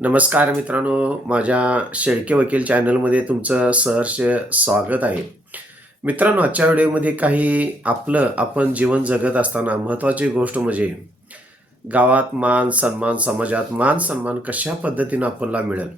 नमस्कार मित्रांनो माझ्या शेळके वकील चॅनलमध्ये तुमचं सहर्ष स्वागत आहे. मित्रांनो आजच्या व्हिडिओमध्ये काही आपलं आपण जीवन जगत असताना महत्त्वाची गोष्ट म्हणजे गावात मान सन्मान समाजात मान सन्मान कशा पद्धतीनं आपल्याला मिळेल?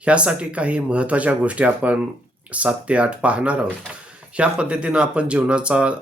ह्यासाठी काही महत्त्वाच्या गोष्टी आपण सात ते आठ पाहणार आहोत. ह्या पद्धतीनं आपण जीवनाचा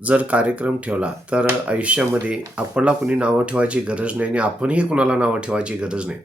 जर कार्यक्रम ठेवला तर आयुष्यामध्ये आपल्याला कुणी नावं ठेवायची गरज नाही आणि आपणही कुणाला नावं ठेवायची गरज नाही.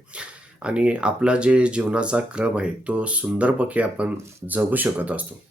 आणि आपला जे जीवनाचा क्रम आहे तो सुंदरपैकी आपण जगू शकत असतो.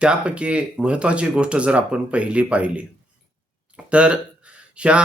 त्यापैकी महत्त्वाची गोष्ट जर आपण पहिली पाहिली तर ह्या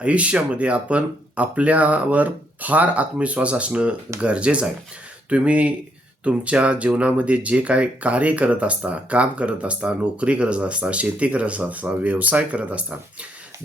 आयुष्यामध्ये आपण आपल्यावर फार आत्मविश्वास असणं गरजेचं आहे. तुम्ही तुमच्या जीवनामध्ये जे काय कार्य करत असता काम करत असता नोकरी करत असता शेती करत असता व्यवसाय करत असता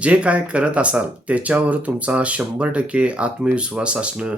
जे काय करत असाल त्याच्यावर तुमचा शंभर टक्के आत्मविश्वास असणं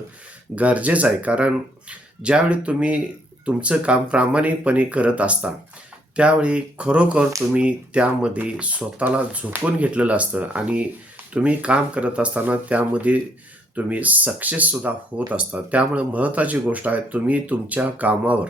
गरजेचं आहे. कारण ज्यावेळी तुम्ही तुमचं काम प्रामाणिकपणे करत असता त्यावेळी खरोखर तुम्ही त्यामध्ये स्वतःला झोकून घेतलेलं असतं आणि तुम्ही काम करत असताना त्यामध्ये तुम्ही सक्सेससुद्धा होत असता त्यामुळे महत्त्वाची गोष्ट आहे तुम्ही तुमच्या कामावर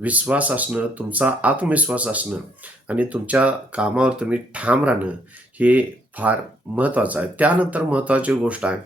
विश्वास असणं तुमचा आत्मविश्वास असणं आणि तुमच्या कामावर तुम्ही ठाम राहणं हे फार महत्त्वाचं आहे. त्यानंतर महत्त्वाची गोष्ट आहे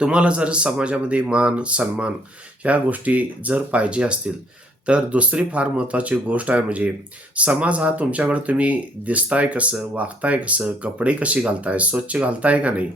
तुम्हाला जर समाजामध्ये मान सन्मान ह्या गोष्टी जर पाहिजे असतील तर दुसरी फार महत्त्वाची गोष्ट आहे म्हणजे समाज हा तुमच्याकडे तुम्ही दिसताय कसं वागताय कसं कपडे कशी घालताय स्वच्छ घालताय का नाही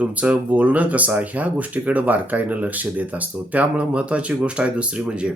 तुमचं बोलणं कसं ह्या गोष्टीकडे बारकाईनं लक्ष देत असतो. त्यामुळं महत्त्वाची गोष्ट आहे दुसरी म्हणजे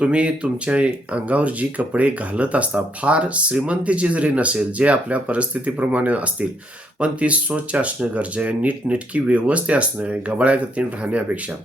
तुम्ही तुमच्या अंगावर जी कपडे घालत असता फार श्रीमंतीची जरी नसेल जे आपल्या परिस्थितीप्रमाणे असतील पण ती स्वच्छ असणं गरजे आहे नीटनेटकी व्यवस्थित असणं आहे गबाळ्यागतीन राहण्यापेक्षा.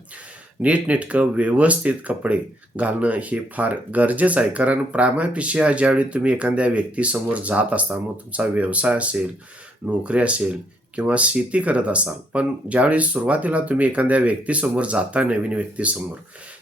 नीटनेटकं व्यवस्थित कपडे घालणं हे फार गरजेचं आहे कारण प्रामापिशिया ज्यावेळी तुम्ही एखाद्या व्यक्तीसमोर जात असता मग तुमचा व्यवसाय असेल नोकरी असेल किंवा शेती करत असाल पण ज्यावेळी सुरुवातीला तुम्ही एखाद्या व्यक्तीसमोर जाता नवीन व्यक्तीसमोर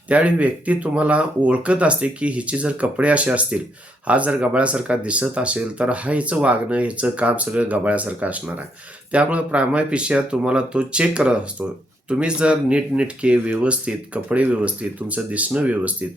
त्यावेळी व्यक्ती तुम्हाला ओळखत असते की हिचे जर कपडे असे असतील हा जर गबाळ्यासारखा दिसत असेल तर हा हिचं वागणं हिचं काम सगळं गबाळ्यासारखं असणार आहे. त्यामुळं प्रामापिशिया तुम्हाला तो चेक करत असतो. तुम्ही जर नीटनेटके व्यवस्थित कपडे व्यवस्थित तुमचं दिसणं व्यवस्थित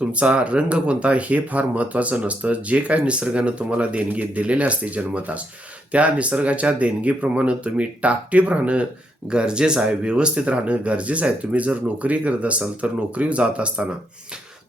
तुमचा रंग कोणता हे फार महत्त्वाचं नसतं. जे काय निसर्गानं तुम्हाला देणगी दिलेले असते जन्मतास त्या निसर्गाच्या देणगीप्रमाणे तुम्ही टापटीप राहणं गरजेचं आहे व्यवस्थित राहणं गरजेचं आहे. तुम्ही जर नोकरी करत असाल तर नोकरी जात असताना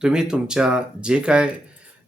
तुम्ही तुमच्या जे काय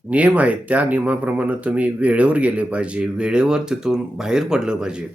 नियम आहेत त्या नियमाप्रमाणे तुम्ही वेळेवर गेले पाहिजे. वेळेवर तिथून बाहेर पडलं पाहिजे.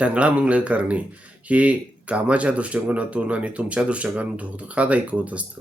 टंगळामंगळ करणे हे कामाच्या दृष्टिकोनातून आणि तुमच्या दृष्टिकोनातून धोकादायक होत असतं.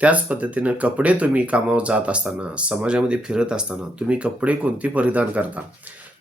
त्याच पद्धतीनं कपडे तुम्ही कामावर जात असताना समाजामध्ये फिरत असताना तुम्ही कपडे कोणती परिधान करता?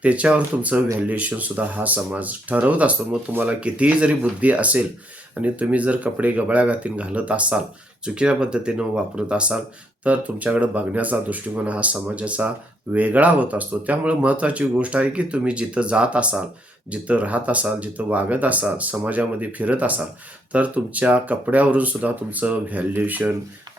त्याच्यावर तुमचं व्हॅल्युएशन सुद्धा हा समाज ठरवत असतो. मग तुम्हाला कितीही जरी बुद्धी असेल आणि तुम्ही जर कपडे गबळ्या गातीन घालत असाल चुकीच्या पद्धतीनं वापरत असाल तर तुमच्याकडे बघण्याचा दृष्टिकोन हा समाजाचा वेगळा होत असतो. त्यामुळे महत्त्वाची गोष्ट आहे की तुम्ही जिथं जात असाल जिथं राहत असाल जिथं वागत असाल समाजामध्ये फिरत असाल तर तुमच्या कपड्यावरून सुद्धा तुमचं व्हॅल्युएशन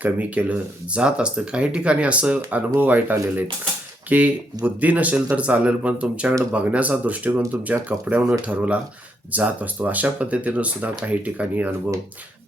कमी केलं जात असतं. काही ठिकाणी असं अनुभव वाईट आलेले आहेत. की बुद्धी नसेल तर चालेल पण तुमच्याकडे बघण्याचा दृष्टिकोन तुमच्या कपड्यावरून ठरवला जात असतो. अशा पद्धतीनं सुद्धा काही ठिकाणी अनुभव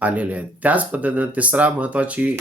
आलेले आहेत. त्याच पद्धतीनं तिसरा महत्त्वाची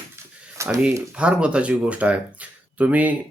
आणि फार महत्त्वाची गोष्ट आहे तुम्ही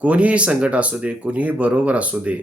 कोणीही संकट असू दे कोणीही बरोबर असू दे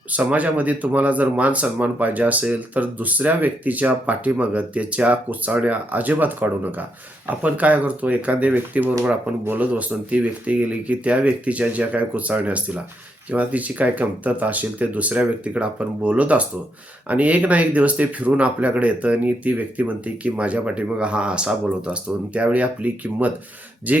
समाजामध्ये तुम्हाला जर मान सन्मान पाहिजे असेल तर दुसऱ्या व्यक्तीच्या पाठीमागं त्याच्या कुचाड्या अजिबात काढू नका. आपण काय करतो एखाद्या व्यक्तीबरोबर आपण बोलत असतो आणि ती व्यक्ती गेली की त्या व्यक्तीच्या ज्या काय कुचाळण्या असतील किंवा तिची काय कमतरता असेल ते दुसऱ्या व्यक्तीकडे आपण बोलत असतो. आणि एक ना एक दिवस ते फिरून आपल्याकडे येतं आणि ती व्यक्ती म्हणते की माझ्या पाठीमागं हा असा बोलत असतो. आणि त्यावेळी आपली किंमत जे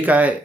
काय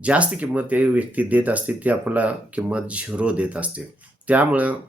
जास्त किंमत ते व्यक्ती देत असते ती आपल्याला किंमत झिरो देत असते. त्यामुळं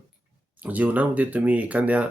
जीवनामध्ये तुम्ही एखाद्या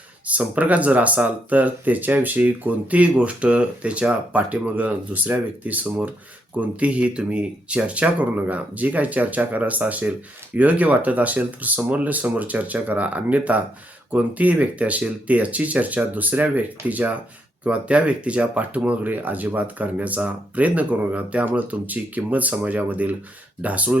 संपर्कात जर असाल तर त्याच्याविषयी कोणतीही गोष्ट त्याच्या पाठीमागं दुसऱ्या व्यक्तीसमोर कोणतीही तुम्ही चर्चा करू नका. जी काही चर्चा करायचं असेल योग्य वाटत असेल तर समोरले समोर चर्चा करा. अन्यथा कोणतीही व्यक्ती असेल त्याची चर्चा दुसऱ्या व्यक्तीच्या किंवा त्या व्यक्तीच्या पाठिंबाकडे अजिबात करण्याचा प्रयत्न करू नका. त्यामुळे तुमची किंमत समाजामधील ढासळू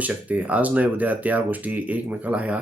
शकते. आज नाही उद्या त्या गोष्टी एकमेकाला ह्या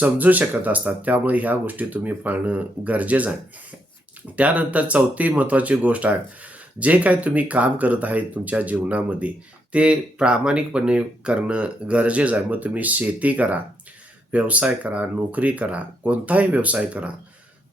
समजू शकत असतात. त्यामुळे ह्या गोष्टी तुम्ही पाळणं गरजेचं आहे. त्यानंतर चौथी महत्त्वाची गोष्ट आहे. जे काय तुम्ही काम करत आहे तुमच्या जीवनामध्ये ते प्रामाणिकपणे करणं गरजेचं आहे. मग तुम्ही शेती करा व्यवसाय करा नोकरी करा कोणताही व्यवसाय करा.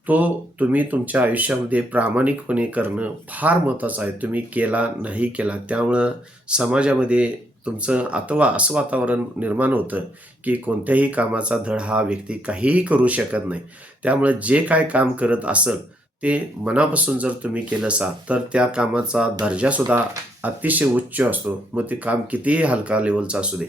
तो तुम्ही तुमच्या आयुष्यामध्ये प्रामाणिकपणे करणं फार महत्त्वाचं आहे. तुम्ही केला नाही केला त्यामुळं समाजामध्ये तुमचं अथवा असं वातावरण निर्माण होतं की कोणत्याही कामाचा धड हा व्यक्ती काहीही करू शकत नाही. त्यामुळे जे काय काम करत असेल ते मनापासून जर तुम्ही केलं असाल तर त्या कामाचा दर्जासुद्धा अतिशय उच्च असतो. मग ते काम कितीही हलका लेवलचं असू दे.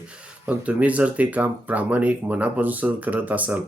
पण तुम्ही जर ते काम प्रामाणिक मनापासून करत असाल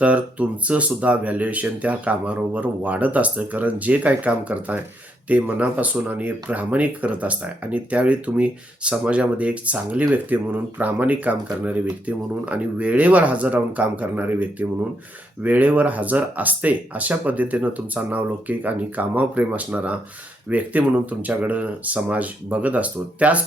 तर तुमचं सुद्धा व्हॅल्युएशन त्या कामाबरोबर वाढत असतं. कारण जे काय काम करताय ते मनापासून आणि प्रामाणिक करत असताय. आणि त्यावेळी तुम्ही समाजामध्ये एक चांगली व्यक्ती म्हणून प्रामाणिक काम करणारी व्यक्ती म्हणून आणि वेळेवर हजर राहून काम करणारी व्यक्ती म्हणून वेळेवर हजर असते अशा पद्धतीनं तुमचा नावलौकिक आणि कामावर प्रेम असणारा व्यक्ती म्हणून तुमच्याकडं समाज बघत असतो. त्याच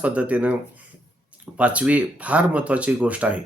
पद्धतीनं पाचवी फार महत्त्वाची गोष्ट आहे.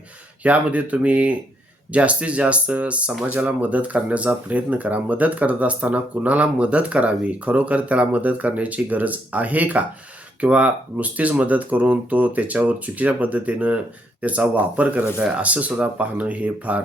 यामध्ये तुम्ही जास्तीत जास्त समाजाला मदत करण्याचा प्रयत्न करा. मदत करत असताना कुणाला मदत करावी? खरोखर त्याला मदत करण्याची गरज आहे का? किंवा नुसतीच मदत करून तो त्याच्यावर चुकीच्या पद्धतीनं त्याचा वापर करत आहे असं सुद्धा पाहणं हे फार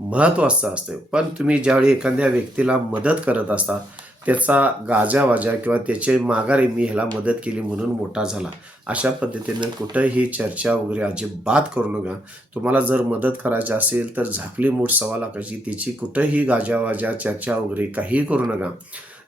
महत्त्वाचं असतं. पण तुम्ही ज्यावेळी एखाद्या व्यक्तीला मदत करत असता त्याचा गाजावाजा किंवा त्याचे माघारी मी ह्याला मदत केली म्हणून मोठा झाला. अशा पद्धतीनं कुठंही चर्चा वगैरे अजिबात करू नका. तुम्हाला जर मदत करायची असेल तर झाकली मूठ सवा लाखाची तिची कुठंही गाजावाजा चर्चा वगैरे काहीही करू नका.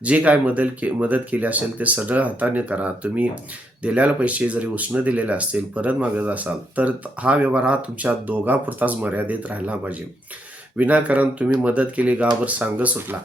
जे काय मदत के मदत केली असेल ते सरळ हाताने करा. तुम्ही दिलेले पैसे जरी उष्ण दिलेले असतील परत मागत असाल तर हा व्यवहार हा तुमच्या दोघापुरताच मर्यादित राहिला पाहिजे. विनाकारण तुम्ही मदत केली गावावर सांग सुटला.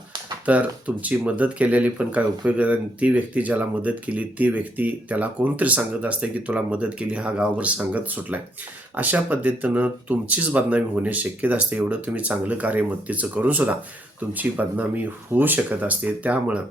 तर तुमची मदत केलेली पण काय उपयोग आहे? आणि ती व्यक्ती ज्याला मदत केली ती व्यक्ती त्याला कोणतरी सांगत असते की तुला मदत केली हा गावावर सांगत सुटलाय. अशा पद्धतीनं तुमचीच बदनामी होणे शक्यत असते. एवढं तुम्ही चांगलं कार्य मदतीचं करून सुद्धा तुमची बदनामी होऊ शकत असते. त्यामुळं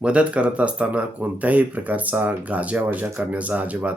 मदत करत असताना कोणत्याही प्रकारचा गाजावाजा करण्याचा अजिबात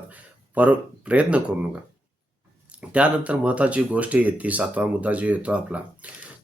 पर प्रयत्न करू नका. त्यानंतर महत्त्वाची गोष्ट येते सातवा मुद्दा जो येतो आपला.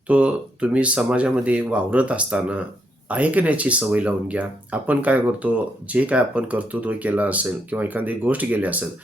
तो तुम्ही समाजामध्ये वावरत असताना ऐकण्याची सवय लावून घ्या? आपण काय करतो? जे काय आपण कर्तृत्व केलं असेल किंवा एखादी गोष्ट केली असेल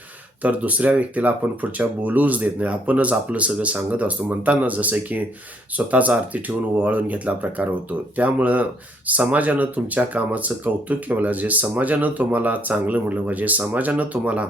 तर दुसऱ्या व्यक्तीला आपण पुढच्या बोलूच देत नाही. आपणच आपलं सगळं सांगत असतो. म्हणताना जसं की स्वतःचा आरती ठेवून ओवाळून घेतला प्रकार होतो. त्यामुळं समाजानं तुमच्या कामाचं कौतुक केलं पाहिजे. समाजानं तुम्हाला चांगलं म्हणलं पाहिजे. समाजानं तुम्हाला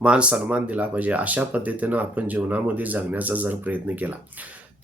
मान सन्मान दिला पाहिजे. अशा पद्धतीनं आपण जीवनामध्ये जगण्याचा जर प्रयत्न केला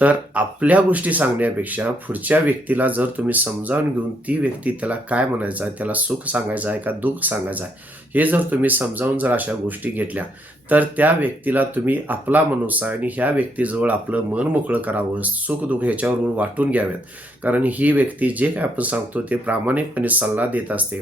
तर आपल्या गोष्टी सांगण्यापेक्षा पुढच्या व्यक्तीला जर तुम्ही समजावून घेऊन ती व्यक्ती त्याला काय म्हणायचं आहे त्याला सुख सांगायचं आहे का दुःख सांगायचं आहे हे जर तुम्ही समजावून जर अशा गोष्टी घेतल्या तर त्या व्यक्तीला तुम्ही आपला मनुष्य आणि ह्या व्यक्तीजवळ आपलं मन मोकळं करावं सुख दुःख ह्याच्यावरून वाटून घ्याव्यात. कारण ही व्यक्ती जे काय आपण सांगतो ते प्रामाणिकपणे सल्ला देत असते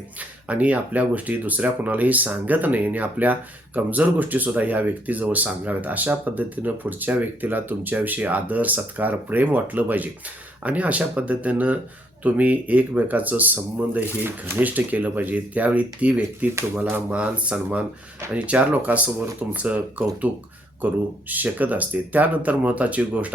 आणि आपल्या गोष्टी दुसऱ्या कोणालाही सांगत नाही आणि आपल्या कमजोर गोष्टीसुद्धा ह्या व्यक्तीजवळ सांगाव्यात. अशा पद्धतीनं पुढच्या व्यक्तीला तुमच्याविषयी आदर सत्कार प्रेम वाटलं पाहिजे. आणि अशा पद्धतीनं तुम्ही एकमेकाचं संबंध हे घनिष्ठ केलं पाहिजे. त्यावेळी ती व्यक्ती तुम्हाला मान सन्मान आणि चार लोकांसमोर तुमचं कौतुक करू शकत असते. त्यानंतर महत्त्वाची गोष्ट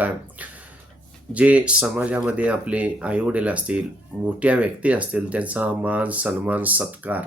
आहे जे समाजामध्ये आपले आईवडील असतील मोठ्या व्यक्ती असतील त्यांचा मान सन्मान सत्कार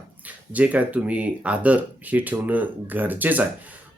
जे काय तुम्ही आदर हे ठेवणं गरजेचं आहे.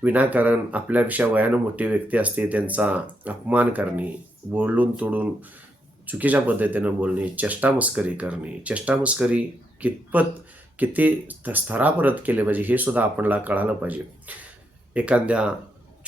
विनाकारण आपल्यापेक्षा वयानं मोठी व्यक्ती असते त्यांचा अपमान करणे बोलून तोडून चुकीच्या पद्धतीनं बोलणे चेष्टामस्करी करणे. चेष्टामस्करी कितपत किती स्तरापर्यंत केले पाहिजे हे सुद्धा आपल्याला कळालं पाहिजे. एखाद्या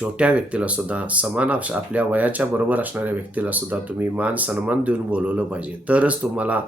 छोट्या व्यक्तीला सुद्धा समान आपल्या वयाच्या बरोबर असणाऱ्या व्यक्तीला सुद्धा तुम्ही मान सन्मान देऊन बोलवलं पाहिजे. तरच तुम्हाला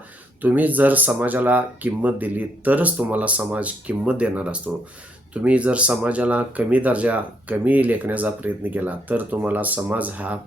तुम्ही जर समाजाला किंमत दिली तरच तुम्हाला समाज किंमत देणार असतो. तुम्ही जर समाजाला कमी दर्जा कमी लेखण्याचा प्रयत्न केला तर तुम्हाला समाज हा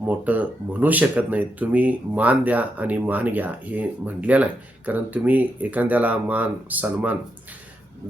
मोठं म्हणू शकत नाही. तुम्ही मान द्या आणि मान घ्या हे म्हटलेलं आहे. कारण तुम्ही एखाद्याला मान सन्मान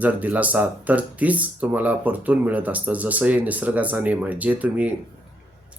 जर दिला असता तर तीच तुम्हाला परतून मिळत असतं. जसं हे निसर्गाचा नियम आहे. जे तुम्ही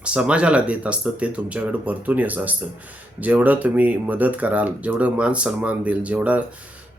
समाजाला देत असतं ते तुमच्याकडे परतून येत असतं. जेवढं तुम्ही मदत कराल जेवढं मान सन्मान देईल जेवढं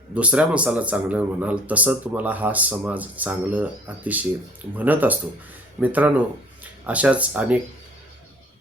दुसऱ्या माणसाला चांगलं म्हणाल तसं तुम्हाला हा समाज चांगलं अतिशय म्हणत असतो. मित्रांनो अशाच अनेक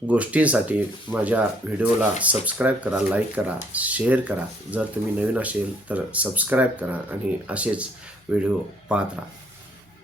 गोष्टींसाठी माझ्या व्हिडिओला सबस्क्राईब करा लाईक करा शेअर करा. जर तुम्ही नवीन असेल तर सबस्क्राईब करा आणि असेच व्हिडिओ पाहत राहा.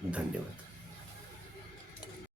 धन्यवाद.